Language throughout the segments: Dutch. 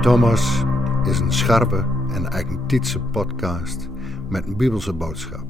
Thomas is een scherpe en eigentietse podcast met een bibelse boodschap.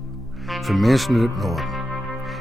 Voor mensen uit het noorden.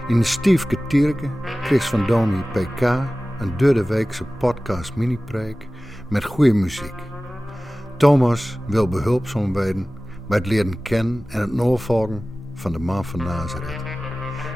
In de Stiefke Tierke kreeg van Domi PK een derde weekse podcast mini-preek met goede muziek. Thomas wil behulpzaam worden bij het leren kennen en het navolgen van de man van Nazareth.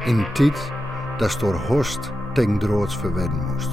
In een tijd dat door Horst verwedden moest.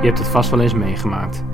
Je hebt het vast wel eens meegemaakt.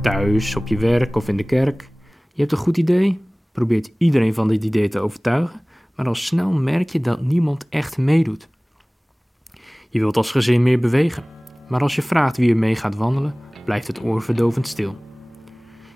Thuis, op je werk of in de kerk. Je hebt een goed idee, probeert iedereen van dit idee te overtuigen, maar al snel merk je dat niemand echt meedoet. Je wilt als gezin meer bewegen, maar als je vraagt wie er mee gaat wandelen, blijft het oorverdovend stil.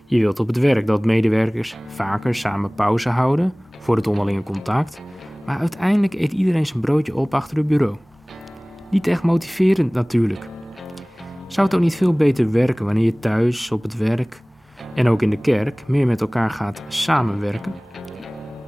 Je wilt op het werk dat medewerkers vaker samen pauze houden voor het onderlinge contact, maar uiteindelijk eet iedereen zijn broodje op achter het bureau. Niet echt motiverend natuurlijk. Zou het ook niet veel beter werken wanneer je thuis, op het werk en ook in de kerk meer met elkaar gaat samenwerken?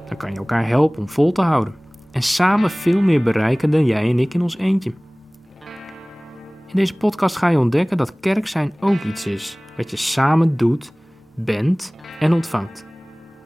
Dan kan je elkaar helpen om vol te houden en samen veel meer bereiken dan jij en ik in ons eentje. In deze podcast ga je ontdekken dat kerk zijn ook iets is wat je samen doet, bent en ontvangt.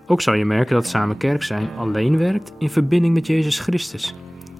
Ook zal je merken dat samen kerk zijn alleen werkt in verbinding met Jezus Christus.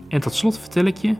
En tot slot vertel ik je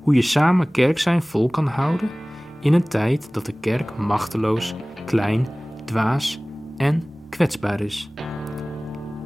hoe je samen kerk zijn vol kan houden in een tijd dat de kerk machteloos, klein, dwaas en kwetsbaar is.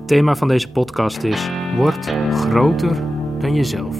Thema van deze podcast is: Word groter dan jezelf.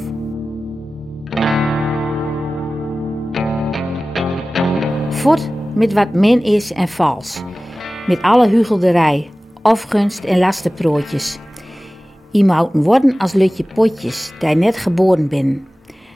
Voort met wat min is en vals. Met alle hugelderij, afgunst en lastenprootjes. I worden als lutje potjes, die net geboren binnen.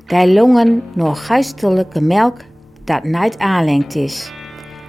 Die longen nog geestelijke melk dat niet aanlengd is.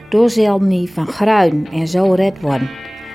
Door zal niet van gruin en zo red worden.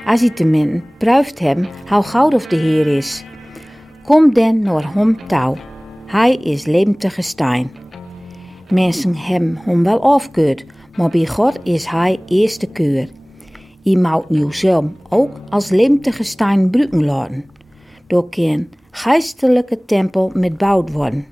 Als hij tenminste pruift hem hoe goud of de Heer is. Kom den naar hem touw. Hij is leemtige stein. Mensen hem wel afkeurd, maar bij God is hij eerste keur. I moet zelf ook als leemtige stein bruiken laten. Door kan geestelijke tempel met bouwd worden.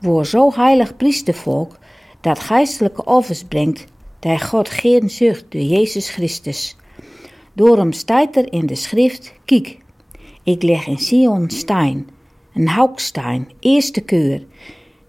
Voor zo heilig priestervolk dat geestelijke offers brengt, dat God geen zucht door Jezus Christus. Daarom staat er in de schrift, kijk, ik leg in Sion stein, een houkstein, eerste keur,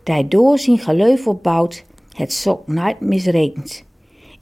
die door zijn geloof opbouwt, het sok niet misrekent.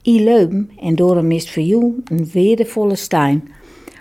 I leuben en daarom is voor jou een waardevolle stein,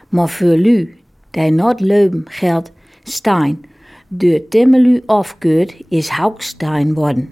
maar voor u, die not leuben geldt, stein, door timmelu afkeurt, is houkstein worden.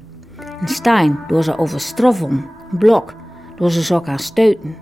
Een stein door ze over stroffen, blok, door ze zo gaan steuten.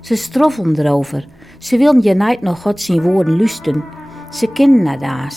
Ze stroffen erover. Ze willen je niet nog God zien woorden lusten. Ze kennen naar.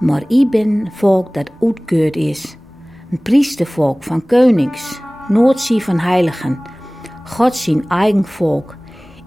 Maar ik ben volk dat uitkeurd is. Een priestervolk van konings, noodzie van heiligen. God zijn eigen volk.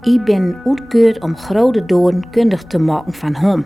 Ik ben uitkeurd om grote doorn kundig te maken van hem.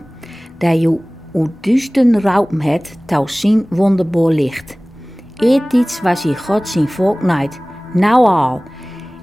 Dat je uit duisten raupen het, touw zien wonderboor licht. Eertijds was hij God zijn volk niet, nou al.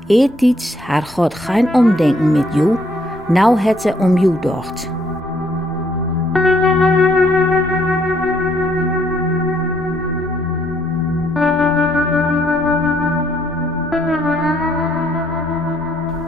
Eertijds haar God geen omdenken met jou, nou het ze om jou docht.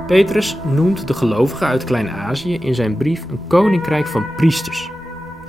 Petrus noemt de gelovigen uit Klein-Azië in zijn brief een koninkrijk van priesters.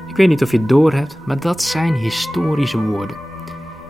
Ik weet niet of je het doorhebt, maar dat zijn historische woorden.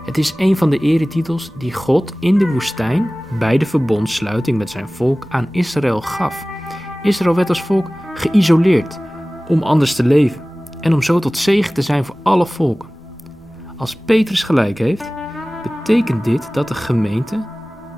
Het is een van de eretitels die God in de woestijn bij de verbondsluiting met zijn volk aan Israël gaf. Israël werd als volk geïsoleerd om anders te leven en om zo tot zegen te zijn voor alle volken. Als Petrus gelijk heeft, betekent dit dat de gemeente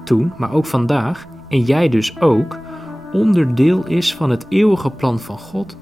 toen, maar ook vandaag, en jij dus ook, onderdeel is van het eeuwige plan van God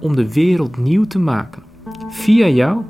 om de wereld nieuw te maken. Via jou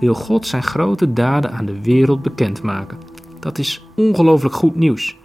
wil God zijn grote daden aan de wereld bekendmaken. Dat is ongelooflijk goed nieuws.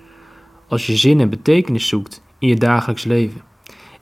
Als je zin en betekenis zoekt in je dagelijks leven.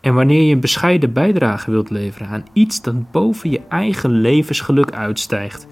En wanneer je een bescheiden bijdrage wilt leveren aan iets dat boven je eigen levensgeluk uitstijgt,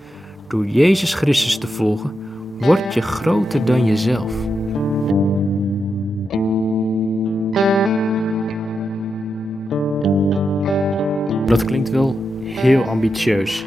door Jezus Christus te volgen, word je groter dan jezelf. Dat klinkt wel heel ambitieus.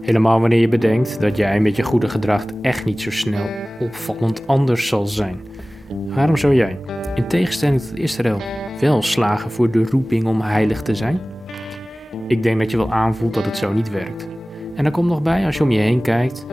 Helemaal wanneer je bedenkt dat jij met je goede gedrag echt niet zo snel opvallend anders zal zijn. Waarom zou jij, in tegenstelling tot Israël, wel slagen voor de roeping om heilig te zijn? Ik denk dat je wel aanvoelt dat het zo niet werkt. En er komt nog bij, als je om je heen kijkt,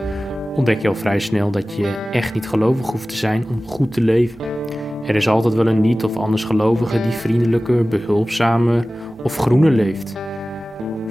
ontdek je al vrij snel dat je echt niet gelovig hoeft te zijn om goed te leven. Er is altijd wel een niet of anders gelovige die vriendelijker, behulpzamer of groener leeft.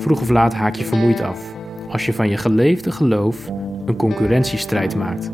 Vroeg of laat haak je vermoeid af als je van je geleefde geloof een concurrentiestrijd maakt.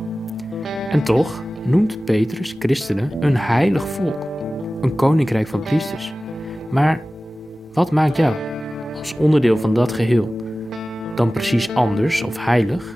En toch noemt Petrus christenen een heilig volk, een koninkrijk van priesters. Maar wat maakt jou als onderdeel van dat geheel dan precies anders of heilig?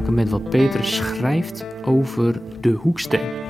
Met wat Petrus schrijft over de hoeksteen.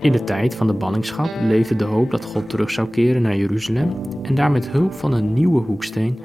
In de tijd van de ballingschap leefde de hoop dat God terug zou keren naar Jeruzalem en daar met hulp van een nieuwe hoeksteen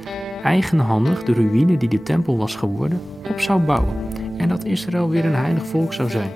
eigenhandig de ruïne die de tempel was geworden op zou bouwen en dat Israël weer een heilig volk zou zijn.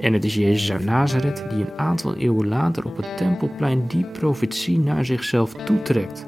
En het is Jezus uit Nazareth die een aantal eeuwen later op het tempelplein die profetie naar zichzelf toetrekt.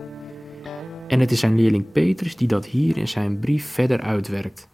En het is zijn leerling Petrus die dat hier in zijn brief verder uitwerkt.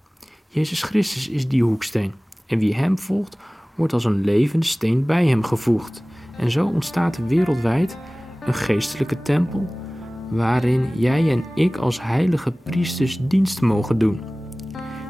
Jezus Christus is die hoeksteen en wie hem volgt wordt als een levende steen bij hem gevoegd. En zo ontstaat wereldwijd een geestelijke tempel waarin jij en ik als heilige priesters dienst mogen doen.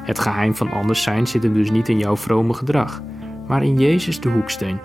Het geheim van anders zijn zit hem dus niet in jouw vrome gedrag, maar in Jezus de hoeksteen.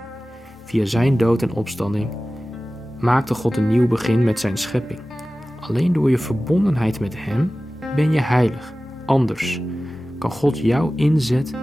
Via zijn dood en opstanding maakte God een nieuw begin met zijn schepping. Alleen door je verbondenheid met Hem ben je heilig. Anders kan God jouw inzet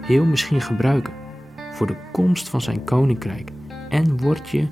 heel misschien gebruiken voor de komst van zijn koninkrijk en word je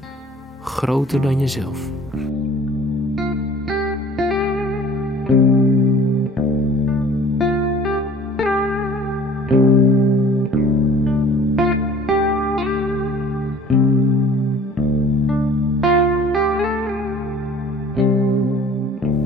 groter dan jezelf.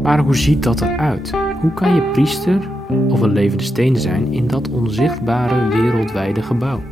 Maar hoe ziet dat eruit? Hoe kan je priester of een levende steen zijn in dat onzichtbare wereldwijde gebouw?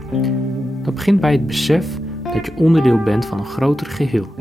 Dat begint bij het besef dat je onderdeel bent van een groter geheel.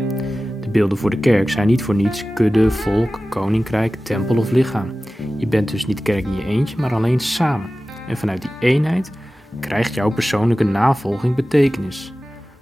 De beelden voor de kerk zijn niet voor niets kudde, volk, koninkrijk, tempel of lichaam. Je bent dus niet kerk in je eentje, maar alleen samen. En vanuit die eenheid krijgt jouw persoonlijke navolging betekenis.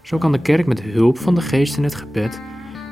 Zo kan de kerk met hulp van de geest en het gebed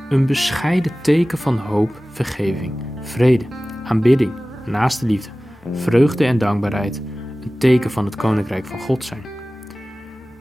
een bescheiden teken van hoop, vergeving, vrede, aanbidding, naaste liefde, vreugde en dankbaarheid een teken van het koninkrijk van God zijn.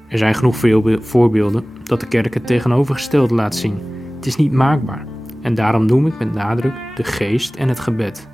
Er zijn genoeg voorbeelden dat de kerk het tegenovergestelde laat zien. Het is niet maakbaar en daarom noem ik met nadruk de geest en het gebed.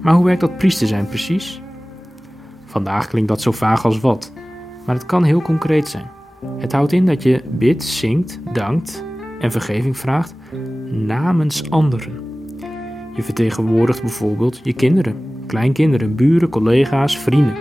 Maar hoe werkt dat priester zijn precies? Vandaag klinkt dat zo vaag als wat, maar het kan heel concreet zijn. Het houdt in dat je bidt, zingt, dankt en vergeving vraagt namens anderen. Je vertegenwoordigt bijvoorbeeld je kinderen, kleinkinderen, buren, collega's, vrienden.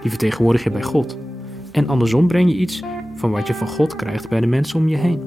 Die vertegenwoordig je bij God. En andersom breng je iets van wat je van God krijgt bij de mensen om je heen.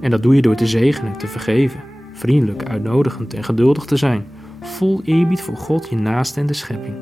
En dat doe je door te zegenen, te vergeven, vriendelijk, uitnodigend en geduldig te zijn, vol eerbied voor God, je naaste en de schepping.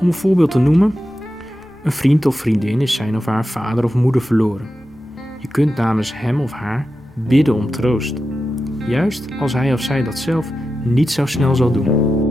Om een voorbeeld te noemen, een vriend of vriendin is zijn of haar vader of moeder verloren. Je kunt namens hem of haar bidden om troost, juist als hij of zij dat zelf niet zo snel zal doen.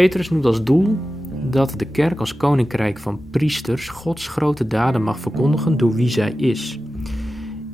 Petrus noemt als doel dat de kerk als koninkrijk van priesters Gods grote daden mag verkondigen door wie zij is.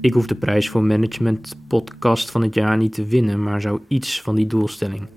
Ik hoef de prijs voor management podcast van het jaar niet te winnen, maar zou iets van die doelstelling,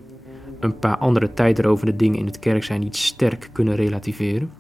een paar andere tijderovende dingen in het kerk zijn niet sterk kunnen relativeren.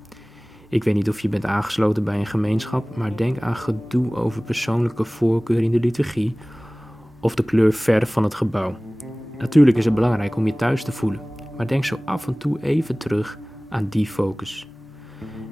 Ik weet niet of je bent aangesloten bij een gemeenschap, maar denk aan gedoe over persoonlijke voorkeur in de liturgie of de kleur verf van het gebouw. Natuurlijk is het belangrijk om je thuis te voelen, maar denk zo af en toe even terug aan die focus.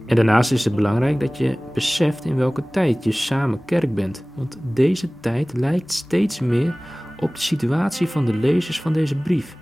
En daarnaast is het belangrijk dat je beseft in welke tijd je samen kerk bent, want deze tijd lijkt steeds meer op de situatie van de lezers van deze brief.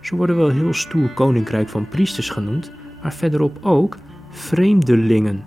Ze worden wel heel stoer koninkrijk van priesters genoemd, maar verderop ook vreemdelingen.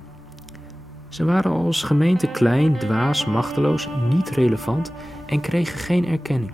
Ze waren als gemeente klein, dwaas, machteloos, niet relevant en kregen geen erkenning.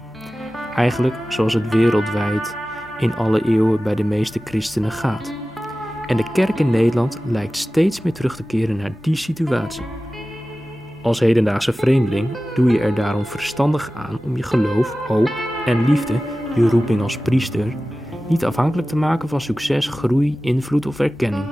Eigenlijk zoals het wereldwijd in alle eeuwen bij de meeste christenen gaat. En de kerk in Nederland lijkt steeds meer terug te keren naar die situatie. Als hedendaagse vreemdeling doe je er daarom verstandig aan om je geloof, hoop en liefde, je roeping als priester, niet afhankelijk te maken van succes, groei, invloed of erkenning.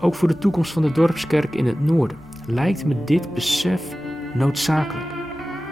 Ook voor de toekomst van de dorpskerk in het noorden lijkt me dit besef noodzakelijk.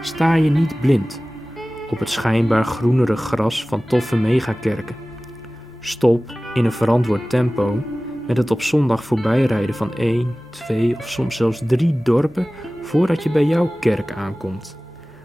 Sta je niet blind op het schijnbaar groenere gras van toffe megakerken. Stop in een verantwoord tempo met het op zondag voorbijrijden van één, twee of soms zelfs drie dorpen voordat je bij jouw kerk aankomt.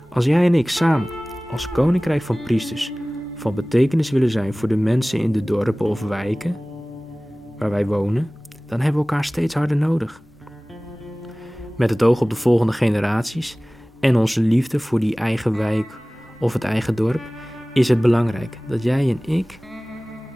Als jij en ik samen als koninkrijk van priesters van betekenis willen zijn voor de mensen in de dorpen of wijken waar wij wonen, dan hebben we elkaar steeds harder nodig. Met het oog op de volgende generaties en onze liefde voor die eigen wijk of het eigen dorp, is het belangrijk dat jij en ik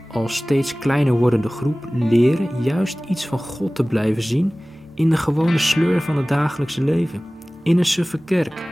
als steeds kleiner wordende groep leren juist iets van God te blijven zien in de gewone sleur van het dagelijkse leven, in een suffe kerk.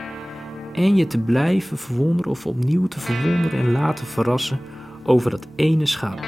En je te blijven verwonderen of opnieuw te verwonderen en laten verrassen over dat ene schaap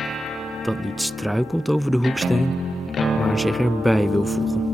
dat niet struikelt over de hoeksteen, maar zich erbij wil voegen.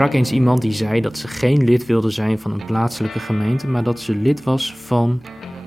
Sprak eens iemand die zei dat ze geen lid wilde zijn van een plaatselijke gemeente, maar dat ze lid was van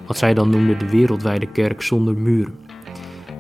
wat zij dan noemde de wereldwijde kerk zonder muren.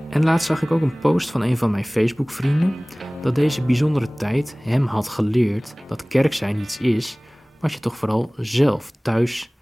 En laatst zag ik ook een post van een van mijn Facebook-vrienden dat deze bijzondere tijd hem had geleerd dat kerk zijn iets is wat je toch vooral zelf thuis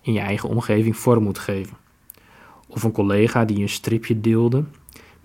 in je eigen omgeving vorm moet geven. Of een collega die een stripje deelde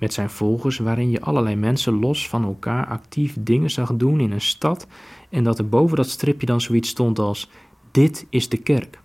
met zijn volgers waarin je allerlei mensen los van elkaar actief dingen zag doen in een stad en dat er boven dat stripje dan zoiets stond als dit is de kerk.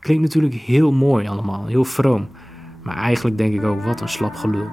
Klinkt natuurlijk heel mooi allemaal, heel vroom, maar eigenlijk denk ik ook wat een slap gelul.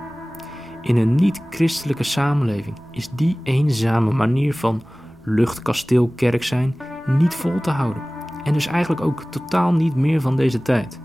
In een niet-christelijke samenleving is die eenzame manier van luchtkasteelkerk zijn niet vol te houden. En dus eigenlijk ook totaal niet meer van deze tijd.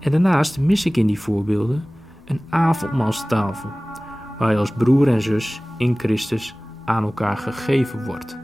En daarnaast mis ik in die voorbeelden een avondmaalstafel, waar je als broer en zus in Christus aan elkaar gegeven wordt.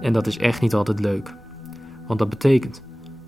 En dat is echt niet altijd leuk, want dat betekent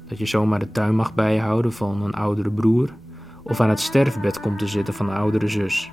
dat je zomaar de tuin mag bijhouden van een oudere broer, of aan het sterfbed komt te zitten van een oudere zus.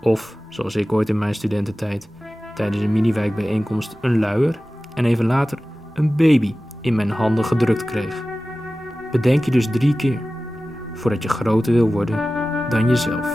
Of, zoals ik ooit in mijn studententijd, tijdens een miniwijkbijeenkomst een luier en even later een baby in mijn handen gedrukt kreeg. Bedenk je dus drie keer voordat je groter wil worden dan jezelf.